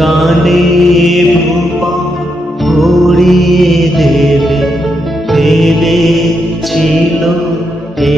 গানে ভরিয়ে দেবে, ভেবেছিল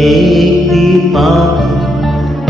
একটি পাখি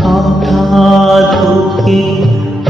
হঠাৎ ওকে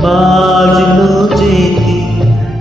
বাজলো যেতে,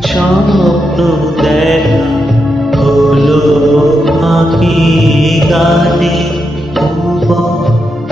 স্বপ্ন দেখা হলো পাখি গানে।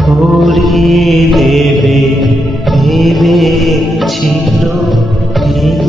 ভরিয়ে দেবে, ভেবেছিল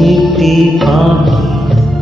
একটি পাখি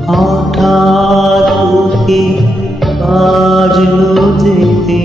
হঠাৎ ওকে বাজলো যেতে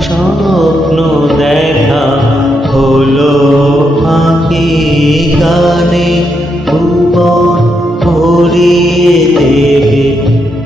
স্বপ্ন দেখা হলো পাখি গানে ভুবন ভরিয়ে দেবে,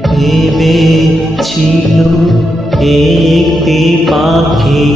ভেবেছিল একটি পাখি।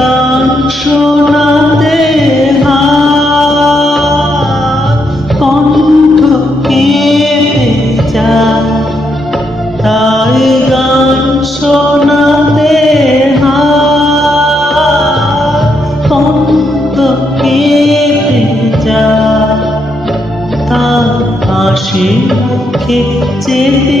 হাসি মুখে চেপে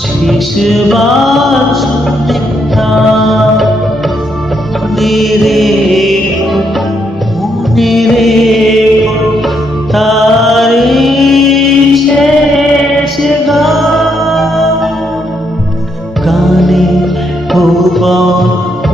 শেষবার রে, মনে রে, তারি শেষ গান ভুবন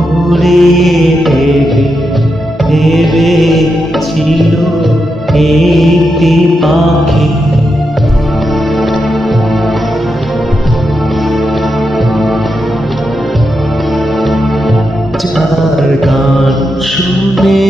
উড়িয়ে দেবে দেবে ছিল। একটি পাখি। যার গান শুনে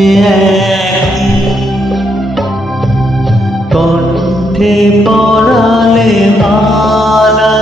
কণ্ঠে পড়ালে মালা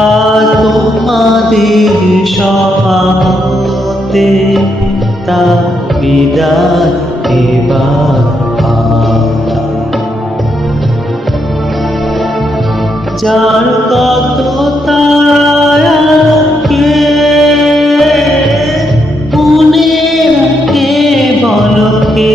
আর তোমাদের সভাতে তা বিদায় এবার যার কত তারাকে মনে রাখে বলকে।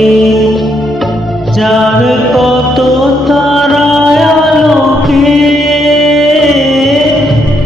যার কত তারায়ালোকে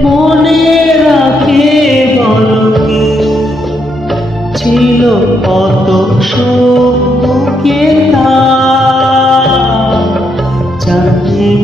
মনে রাখে বলকে। ছিল কত শোকে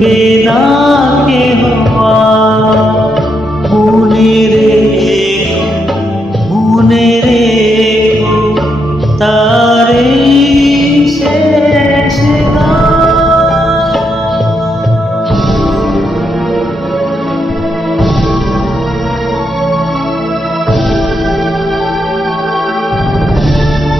বেলা কেহ মনে रे মনে रे তা